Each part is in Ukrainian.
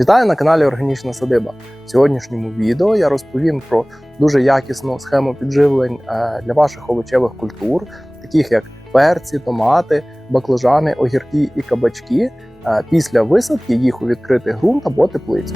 Вітаю на каналі Органічна Садиба. В сьогоднішньому відео я розповім про дуже якісну схему підживлень е, для ваших овочевих культур, таких як перці, томати, баклажани, огірки і кабачки, е, після висадки їх у відкритий ґрунт або теплицю.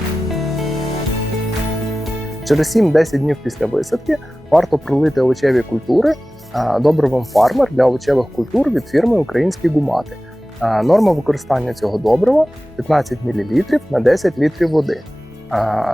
Через 7-10 днів після висадки варто пролити овочеві культури е, добривом фармер для овочевих культур від фірми Українські гумати. Норма використання цього добрива 15 мл на 10 літрів води.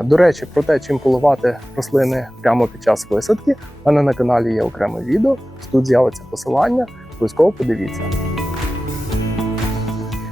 До речі, про те, чим поливати рослини прямо під час висадки, у мене на каналі є окреме відео. Тут з'явиться посилання, обов'язково подивіться.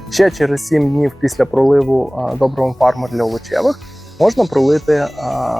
Ще через 7 днів після проливу добривом фармер для овочевих можна пролити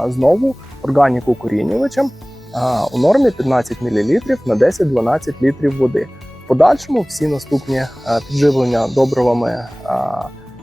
знову органіку корінювачем у нормі 15 мл на 10-12 літрів води. Подальшому всі наступні е, підживлення добривами е,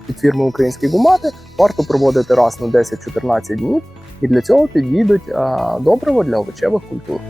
від фірми Українські гумати варто проводити раз на 10-14 днів, і для цього підійдуть е, добрива для овочевих культур.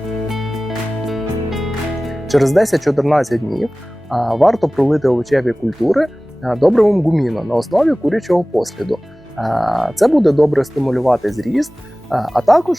Через 10-14 днів варто пролити овочеві культури добривом гуміно на основі курячого посліду. Це буде добре стимулювати зріст, а також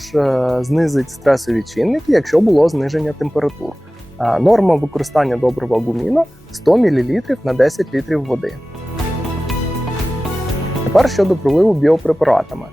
знизить стресові чинники, якщо було зниження температур. Норма використання добрива гуміно 100 мл на 10 літрів води. Тепер щодо проливу біопрепаратами.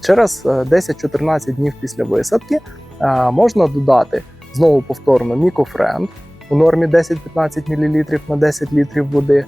Через е, 10-14 днів після висадки можна додати знову повторно мікофренд у нормі 10-15 мл на 10 літрів води.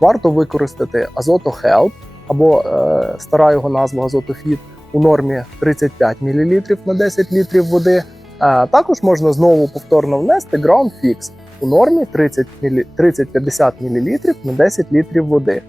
Варто використати азотохелп або е, стара його назва азотофіт у нормі 35 мл на 10 літрів води. Також можна знову повторно внести Ground Fix у нормі 30 мл 30-50 мл на 10 літрів води.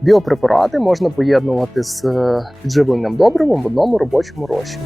Біопрепарати можна поєднувати з е, підживленням добривом в одному робочому розчині.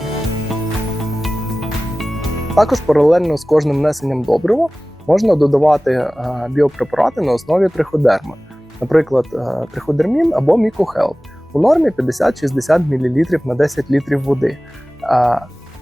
Також паралельно з кожним внесенням добрива можна додавати е, біопрепарати на основі триходерми, наприклад, е, триходермін або мікохелп у нормі 50-60 мл на 10 літрів води.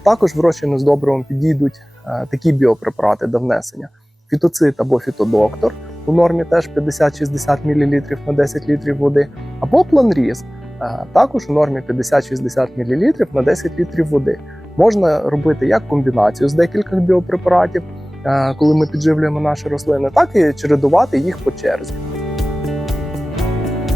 Також в розчину з добривом підійдуть е, такі біопрепарати до внесення: фітоцит або фітодоктор у нормі теж 50-60 мл на 10 літрів води, або планріз е, також у нормі 50-60 мл на 10 літрів води. Можна робити як комбінацію з декількох біопрепаратів, е, коли ми підживлюємо наші рослини, так і чередувати їх по черзі.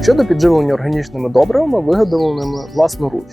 Щодо підживлення органічними добривами, виготовленими власноруч.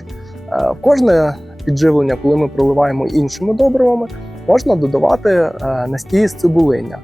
Кожне підживлення, коли ми проливаємо іншими добривами, можна додавати е, настій з цибулиння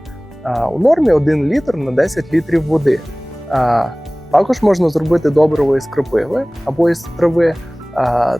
Е, у нормі 1 літр на 10 літрів води. Е, Також можна зробити добриво із кропиви або із трави.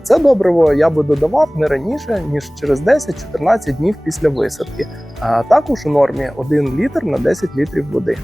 Це добриво я би додавав не раніше, ніж через 10-14 днів після висадки. Також у нормі 1 літр на 10 літрів води.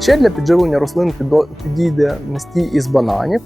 Ще для підживлення рослин підійде настій із бананів.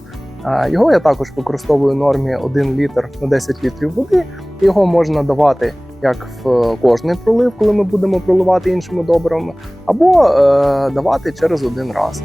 Його я також використовую в нормі 1 літр на 10 літрів води. Його можна давати як в е, кожний пролив, коли ми будемо проливати іншими добривами, або е, давати через один раз.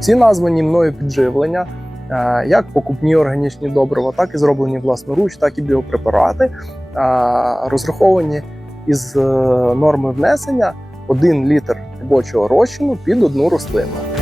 Всі названі мною підживлення, е, як покупні органічні добрива, так і зроблені власноруч, так і біопрепарати, розраховані із норми внесення 1 літр робочого розчину під одну рослину.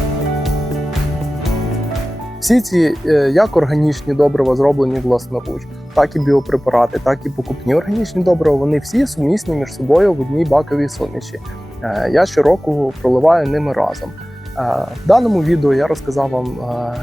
Всі ці е, як органічні добрива зроблені власноруч, так і біопрепарати, так і покупні органічні добрива, вони всі сумісні між собою в одній баковій суміші. Е, Я щороку проливаю ними разом. Е, В даному відео я розказав вам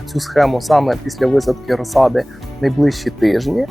цю схему саме після висадки розсади найближчі тижні.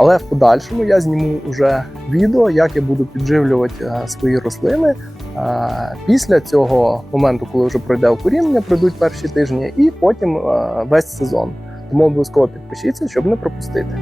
Але в подальшому я зніму вже відео, як я буду підживлювати е, свої рослини Е, Після цього моменту, коли вже пройде укорінення, пройдуть перші тижні, і потім е, весь сезон. Тому обов'язково підпишіться, щоб не пропустити.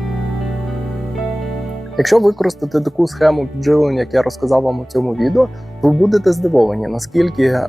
Якщо використати таку схему підживлення, як я розказав вам у цьому відео, ви будете здивовані, наскільки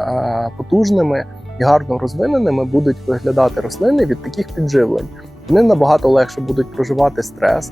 потужними і гарно розвиненими будуть виглядати рослини від таких підживлень. Вони набагато легше будуть проживати стрес,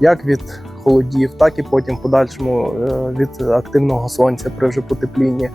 як від холодів, так і потім в подальшому е, від активного сонця при вже потеплінні.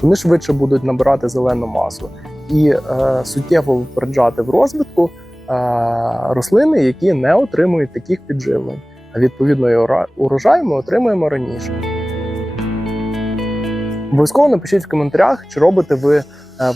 Вони швидше будуть набирати зелену масу і е, суттєво випереджати в розвитку е, рослини, які не отримують таких підживлень. Відповідно і урожай ми отримуємо раніше. Обов'язково напишіть в коментарях, чи робите ви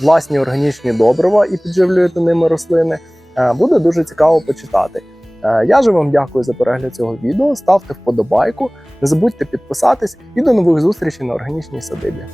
власні органічні добрива і підживлюєте ними рослини. Буде дуже цікаво почитати. Е, Я же вам дякую за перегляд цього відео. Ставте вподобайку, не забудьте підписатись і до нових зустрічей на органічній садибі.